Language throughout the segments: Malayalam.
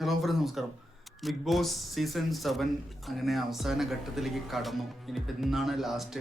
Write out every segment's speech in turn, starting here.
ഹലോ ഫ്രണ്ട്സ് നമസ്കാരം. ബിഗ് ബോസ് സീസൺ സെവൻ അങ്ങനെ അവസാന ഘട്ടത്തിലേക്ക് കടന്നു. ഇനിയിപ്പോൾ ഇന്നാണ് ലാസ്റ്റ്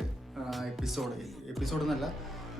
എപ്പിസോഡ് എപ്പിസോഡ് എന്നല്ല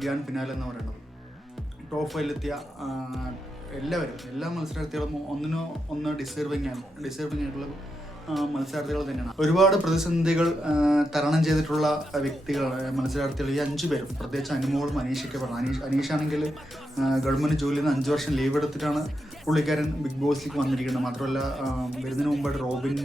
ഗ്രാൻഡ് ഫിനാലെ എന്ന് പറയുന്നത്. ടോപ്പ് ഫൈവിലെത്തിയ എല്ലാവരും എല്ലാ മത്സരാർത്ഥികളും ഒന്നിനോ ഒന്ന് ഡിസേർവിങ് ആണ്. ഡിസേർവിങ് ആയിട്ടുള്ള മത്സരാർത്ഥികൾ തന്നെയാണ്. ഒരുപാട് പ്രതിസന്ധികൾ തരണം ചെയ്തിട്ടുള്ള വ്യക്തികളാണ് മത്സരാർത്ഥികൾ. ഈ അഞ്ചു പേരും പ്രത്യേകിച്ച് അനുമോളും അനീഷൊക്കെ പറഞ്ഞു അനീഷ് അനീഷാണെങ്കിൽ ഗവൺമെന്റ് ജോലിയിൽ നിന്ന് അഞ്ച് വർഷം ലീവ് എടുത്തിട്ടാണ് പുള്ളിക്കാരൻ ബിഗ് ബോസിലേക്ക് വന്നിരിക്കുന്നത്. മാത്രമല്ല വരുന്നതിന് മുമ്പായിട്ട് റോബിൻ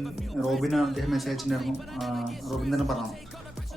റോബിനാണ് അദ്ദേഹം മെസ്സേജ് അയച്ചിട്ടുണ്ടായിരുന്നു റോബിൻ തന്നെ പറഞ്ഞു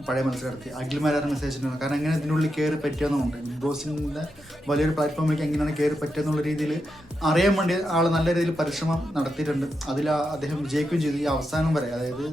പഴയ മത്സരാർത്ഥി അഖിൽമാരാണ് മെസ്സേജ് കാരണം എങ്ങനെ ഇതിനുള്ളിൽ കയറി പറ്റിയെന്നുണ്ട് ബിഗ് ബോസിന്റെ വലിയൊരു പ്ലാറ്റ്ഫോമിലേക്ക് എങ്ങനെയാണ് കയറി പറ്റിയെന്നുള്ള രീതിയിൽ അറിയാൻ വേണ്ടി ആൾ നല്ല രീതിയിൽ പരിശ്രമം നടത്തിയിട്ടുണ്ട്. അതിൽ അദ്ദേഹം വിജയിക്കുകയും ചെയ്തു. ഈ അവസാനം വരെ അതായത്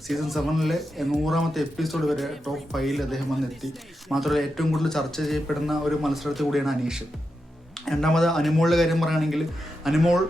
സീസൺ സെവനിലെ നൂറാമത്തെ എപ്പിസോഡ് വരെ ടോപ്പ് ഫൈവിൽ അദ്ദേഹം വന്നെത്തി. മാത്രമല്ല ഏറ്റവും കൂടുതൽ ചർച്ച ചെയ്യപ്പെടുന്ന ഒരു മത്സരത്തിൽ കൂടിയാണ് അനീഷ്. രണ്ടാമത് അനുമോളുടെ കാര്യം പറയുകയാണെങ്കിൽ അനുമോൾ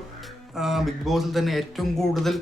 ബിഗ് ബോസിൽ തന്നെ ഏറ്റവും കൂടുതൽ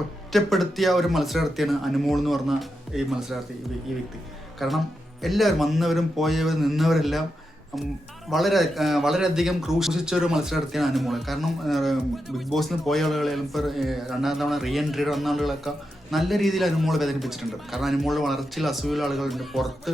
ഒറ്റപ്പെടുത്തിയ ഒരു മത്സരാർത്ഥിയാണ് അനുമോൾ എന്ന് പറഞ്ഞ ഈ മത്സരാർത്ഥി ഈ വ്യക്തി. കാരണം എല്ലാവരും വന്നവരും പോയവരും നിന്നവരെല്ലാം വളരെ വളരെയധികം ക്രൂശിച്ച ഒരു മത്സരാർത്ഥിയാണ് അനുമോൾ. കാരണം ബിഗ് ബോസിൽ നിന്ന് പോയ ആളുകളെയും ഇപ്പോൾ രണ്ടാം തവണ റീ എൻട്രി വന്ന ആളുകളൊക്കെ നല്ല രീതിയിൽ അനുമോൾ വേദനിപ്പിച്ചിട്ടുണ്ട്. കാരണം അനുമോളുടെ വളർച്ചയിൽ അസൂയുള്ള ആളുകളുണ്ട്. പുറത്ത്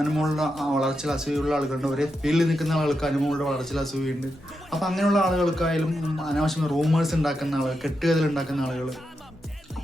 അനുമോളുടെ വളർച്ചയിൽ അസൂയുള്ള ആളുകളുണ്ട്. ഒരേ ഫീൽഡിൽ നിൽക്കുന്ന ആളുകൾക്ക് അനുമോളുടെ വളർച്ചയിൽ അസൂയുണ്ട്. അപ്പോൾ അങ്ങനെയുള്ള ആളുകൾക്കായാലും അനാവശ്യം റൂമേഴ്സ് ഉണ്ടാക്കുന്ന ആളുകൾ കെട്ടുകഥകൾ ഉണ്ടാക്കുന്ന ആളുകൾ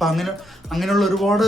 അപ്പം അങ്ങനെ അങ്ങനെയുള്ള ഒരുപാട്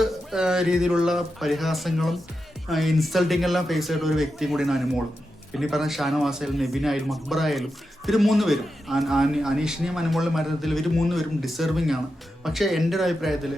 രീതിയിലുള്ള പരിഹാസങ്ങളും ഇൻസൾട്ടിങ് എല്ലാം ഫേസ് ചെയ്ത ഒരു വ്യക്തിയും കൂടിയാണ് അനുമോൾ പിന്നെ പറഞ്ഞ ഷാനവാസായാലും നെബിനായാലും അക്ബർ ആയാലും ഇവർ മൂന്ന് പേരും. അനീഷിനെയും അനുമോളിന്റെ മരണത്തിൽ ഇവർ മൂന്ന് പേരും ഡിസേർവിങ് ആണ്. പക്ഷേ എന്റെ ഒരു അഭിപ്രായത്തിൽ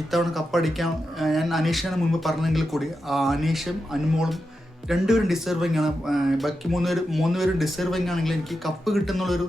ഇത്തവണ കപ്പടിക്കാൻ ഞാൻ അനീഷിനാണ് മുൻപ് പറഞ്ഞെങ്കിൽ കൂടി ആ അനീഷും അനുമോളും രണ്ടുപേരും ഡിസേർവിങ് ആണ്. ബാക്കി മൂന്ന് മൂന്നുപേരും മൂന്ന് പേരും ഡിസേർവിങ് ആണെങ്കിൽ എനിക്ക് കപ്പ് കിട്ടുന്നുള്ളൊരു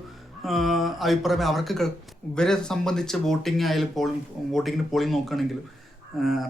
അഭിപ്രായം അവർക്ക് ഇവരെ സംബന്ധിച്ച് വോട്ടിംഗ് ആയാലും പോളിംഗ് വോട്ടിങ്ങിന്റെ പോളിംഗ് നോക്കുകയാണെങ്കിലും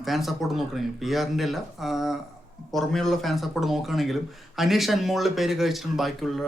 ഫാൻ സപ്പോർട്ട് നോക്കുകയാണെങ്കിലും പി ആറിന്റെ അല്ല പുറമേയുള്ള ഫാൻ സപ്പോർട്ട് നോക്കുകയാണെങ്കിലും അനീഷ് അൻമോളിന്റെ പേര് കഴിച്ചിട്ടാണ് ബാക്കിയുള്ള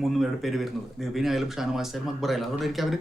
മൂന്ന് പേരുടെ പേര് വരുന്നത്. നബീൻ ആയാലും ഷാനവാസ് ആയാലും അക്ബർ ആയാലും. അതുകൊണ്ട് എനിക്ക് അവർ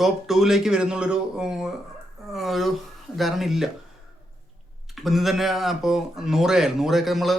ടോപ്പ് ടൂവിലേക്ക് വരുന്നുള്ളൊരു ഒരു ധാരണ ഇല്ല. അപ്പം ഇന്ന് തന്നെ അപ്പോൾ നൂറയായാലും നൂറയൊക്കെ നമ്മൾ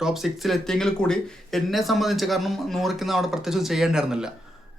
ടോപ്പ് സിക്സിൽ എത്തിയെങ്കിൽ കൂടി എന്നെ സംബന്ധിച്ച് കാരണം നൂറയ്ക്ക് അവിടെ പ്രത്യേകിച്ച് ചെയ്യേണ്ടായിരുന്നില്ല.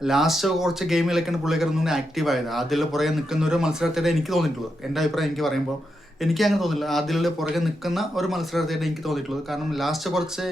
ലാസ്റ്റ് കുറച്ച് ഗെയിമിലൊക്കെയാണ് പുള്ളിക്കാരൻ ഒന്നും ആക്റ്റീവ് ആയത്. അതിൽ പുറകെ നിൽക്കുന്ന ഒരു മത്സരാർത്ഥിയുടെ എനിക്ക് തോന്നിയിട്ടുള്ളത്. എന്റെ അഭിപ്രായം എനിക്ക് പറയുമ്പോൾ എനിക്ക് അങ്ങനെ തോന്നില്ല. അതിൽ പുറകെ നിൽക്കുന്ന ഒരു മത്സരാർത്ഥിയുടെ എനിക്ക് തോന്നിയിട്ടുള്ളത്. കാരണം ലാസ്റ്റ് കുറച്ച്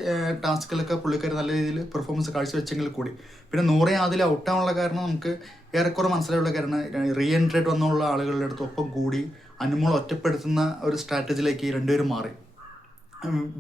ടാസ്കിലൊക്കെ പുള്ളിക്കാർ നല്ല രീതിയിൽ പെർഫോമൻസ് കാഴ്ചവെച്ചെങ്കിൽ കൂടി. പിന്നെ നൂറെ അതിൽ ഔട്ടാവാനുള്ള കാരണം നമുക്ക് ഏറെക്കുറെ മനസ്സിലായുള്ള കാരണം റീ എൻട്രി ആയിട്ട് വന്നുള്ള ആളുകളുടെ അടുത്ത് ഒപ്പം കൂടി അനുമോൾ ഒറ്റപ്പെടുത്തുന്ന ഒരു സ്ട്രാറ്റജിയിലേക്ക് രണ്ടുപേരും മാറി.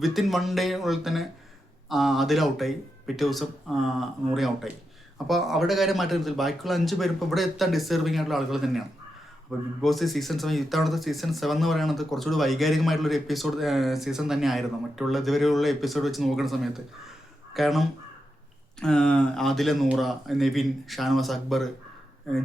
വിത്തിൻ വൺ ഡേ ഉള്ളിൽ തന്നെ അതിൽ ഔട്ടായി പിറ്റേ ദിവസം നൂറി ഔട്ടായി അപ്പോൾ അവരുടെ കാര്യം മാറ്റുന്നതിൽ ബാക്കിയുള്ള അഞ്ച് പേരും ഇപ്പോൾ ഇവിടെ എത്താൻ ഡിസേർവിംഗ് ആയിട്ടുള്ള ആളുകൾ തന്നെയാണ്. അപ്പോൾ ബിഗ് ബോസ് സീസൺ സെവൻ ഇത്തവണത്തെ സീസൺ സെവൻ എന്ന് പറയുന്നത് കുറച്ചുകൂടി വൈകാരികമായിട്ടുള്ള ഒരു എപ്പിസോഡ് സീസൺ തന്നെ ആയിരുന്നു മറ്റുള്ള ഇതുവരെയുള്ള എപ്പിസോഡ് വെച്ച് നോക്കുന്ന സമയത്ത്. കാരണം ആദില നൂറ നെവിൻ ഷാനവാസ് അക്ബർ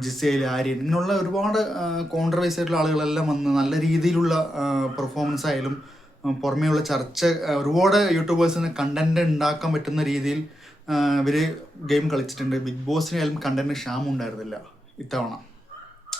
ജിസേൽ ആര്യൻ ഇങ്ങനെയുള്ള ഒരുപാട് കോൺട്രവേഴ്സി ആയിട്ടുള്ള ആളുകളെല്ലാം വന്ന് നല്ല രീതിയിലുള്ള പെർഫോമൻസ് ആയാലും പുറമേയുള്ള ചർച്ച ഒരുപാട് യൂട്യൂബേഴ്സിന് കണ്ടന്റ് ഉണ്ടാക്കാൻ പറ്റുന്ന രീതിയിൽ ഇവർ ഗെയിം കളിച്ചിട്ടുണ്ട്. ബിഗ് ബോസിനായാലും കണ്ടന്റ് ക്ഷാമം ഉണ്ടായിരുന്നില്ല ഇത്തവണ.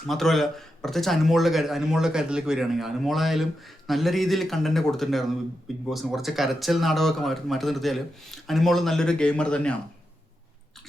മാത്രമല്ല പ്രത്യേകിച്ച് അനുമോളുടെ കാര്യം അനുമോളുടെ കാര്യത്തിലേക്ക് വരികയാണെങ്കിൽ അനുമോളായാലും നല്ല രീതിയിൽ കണ്ടന്റ് കൊടുത്തിട്ടുണ്ടായിരുന്നു ബിഗ്- ബോസിന് കുറച്ച് കരച്ചൽ നാടകമൊക്കെ മാറ്റി നിർത്തിയാൽ അനുമോൾ നല്ലൊരു ഗെയിമർ തന്നെയാണ്.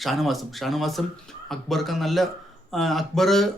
ഷാനവാസും. ഷാനവാസും അക്ബർക്ക് നല്ല അക്ബർ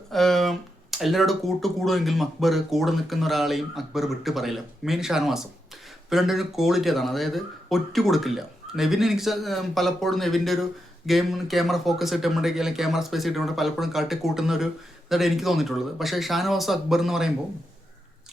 എല്ലാവരോടും കൂട്ട് കൂടുമെങ്കിലും അക്ബർ കൂടെ നിൽക്കുന്ന ഒരാളെയും അക്ബർ വിട്ടു പറയില്ല. മെയിൻ ഷാനവാസും. ഇപ്പം രണ്ടൊരു ക്വാളിറ്റി അതാണ്. അതായത് ഒറ്റ കൊടുക്കില്ല. നെവിൻ എനിക്ക് പലപ്പോഴും നെവിന്റെ ഒരു ഗെയിം ക്യാമറ ഫോക്കസ് ഇട്ടുകൊണ്ട് അല്ലെങ്കിൽ ക്യാമറ സ്പേസ് ഇട്ടുകൊണ്ട് പലപ്പോഴും കാട്ടി കൂട്ടുന്ന ഒരു ഇതാണ് എനിക്ക് തോന്നിയിട്ടുള്ളത്. പക്ഷേ ഷാനവാസ് അക്ബർ എന്ന് പറയുമ്പോൾ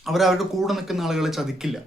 അവർ അവരുടെ കൂടെ നിൽക്കുന്ന ആളുകളെ ചതിക്കില്ല.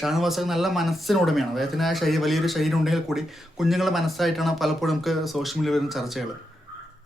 ഷാനവാസ് നല്ല മനസ്സിനുടമയാണ്. അദ്ദേഹത്തിന് ആ ശരീരം വലിയൊരു ശരീരം ഉണ്ടെങ്കിൽ കൂടി കുഞ്ഞുങ്ങളുടെ മനസ്സായിട്ടാണ് പലപ്പോഴും നമുക്ക് സോഷ്യൽ മീഡിയ വരുന്ന ചർച്ചകൾ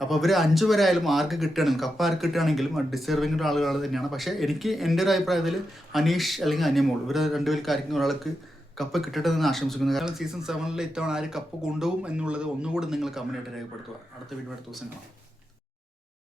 അപ്പോൾ ഇവർ അഞ്ചു പേരായാലും ആർക്ക് കിട്ടുകയാണെങ്കിലും കപ്പ ആർക്ക് കിട്ടുകയാണെങ്കിലും ഡിസേർവിംഗ് ആളുകൾ തന്നെയാണ്. പക്ഷേ എനിക്ക് എന്റെ ഒരു അഭിപ്രായത്തിൽ അനീഷ് അല്ലെങ്കിൽ അനിയമോൾ ഇവർ രണ്ടുപേർക്ക് ആയിരിക്കും ഒരാൾക്ക് കപ്പ് കിട്ടട്ടെ എന്ന് ആശംസിക്കുന്നു. കാരണം സീസൺ സെവനിൽ ഇത്തവണ ആര് കപ്പ് കൊണ്ടുപോകും എന്നുള്ളത് ഒന്നുകൂടി നിങ്ങൾ കമന്റായിട്ട് രേഖപ്പെടുത്തുക. അടുത്ത വീഡിയോ അടുത്ത ദിവസം കാണാം.